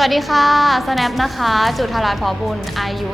สวัสดีค่ะสแนปนะคะ จุธาราพอบุญ อายุ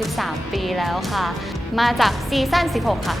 33 ปีแล้วค่ะ มาจากซีซั่น 16 ค่ะ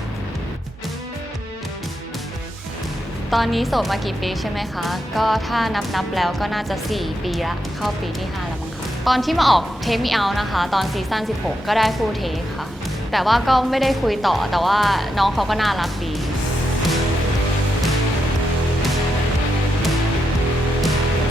ตอนนี้โสดมากี่ปีใช่ไหมคะ ก็ถ้านับนับๆแล้วก็น่าจะ 4 ปีละ เข้าปีที่ 5 แล้วมั้งคะ ตอนที่มาออกเทคมีเอานะคะ ตอนซีซั่น 16 ก็ได้ฟูลเทคค่ะ แต่ว่าก็ไม่ได้คุยต่อ แต่ว่าน้องเขาก็น่ารักดี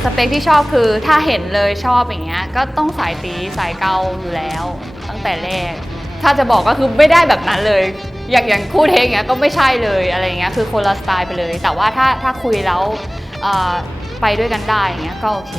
สเปคที่ชอบคือถ้าเห็นเลยชอบอย่างเงี้ยก็ต้องสายตีสายเกาอยู่แล้ว ตั้งแต่แรก ถ้าจะบอกก็คือไม่ได้แบบนั้นเลย อย่างอย่างคู่เทคเงี้ยก็ไม่ใช่เลยอะไรเงี้ยคือคนละสไตล์ไปเลย แต่ว่าถ้าถ้าคุยแล้วไปด้วยกันได้อย่างเงี้ยก็โอเค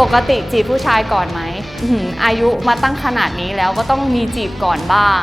ปกติจีบผู้ชายก่อนไหมอายุมาตั้งขนาดนี้แล้วก็ต้องมีจีบก่อนบ้าง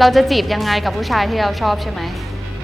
เราจะจีบยังไงกับผู้ชายที่เราชอบใช่ไหม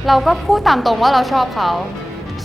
เราก็พูดตามตรงว่าเราชอบเขา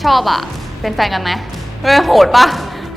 ชอบอะเป็นแฟนกันไหมเฮ้ยโหดปะ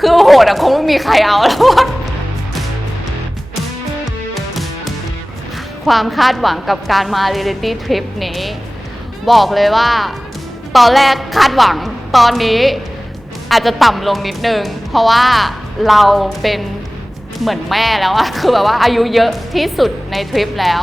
คือโหดอะคงไม่มีใครเอาแล้วอะความคาดหวังกับการมาเรียลิตี้ทริปนี้ บอกเลยว่า ตอนแรกคาดหวังตอนนี้อาจจะต่ำลงนิดนึง เพราะว่าเราเป็นเหมือนแม่แล้วอะคือแบบว่าอายุเยอะที่สุดในทริปแล้ว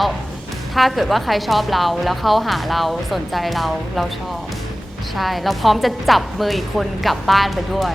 ถ้าเกิดว่าใครชอบเราแล้วเข้าหาเราสนใจเราเราชอบ ใช่ เราพร้อมจะจับมืออีกคนกลับบ้านไปด้วย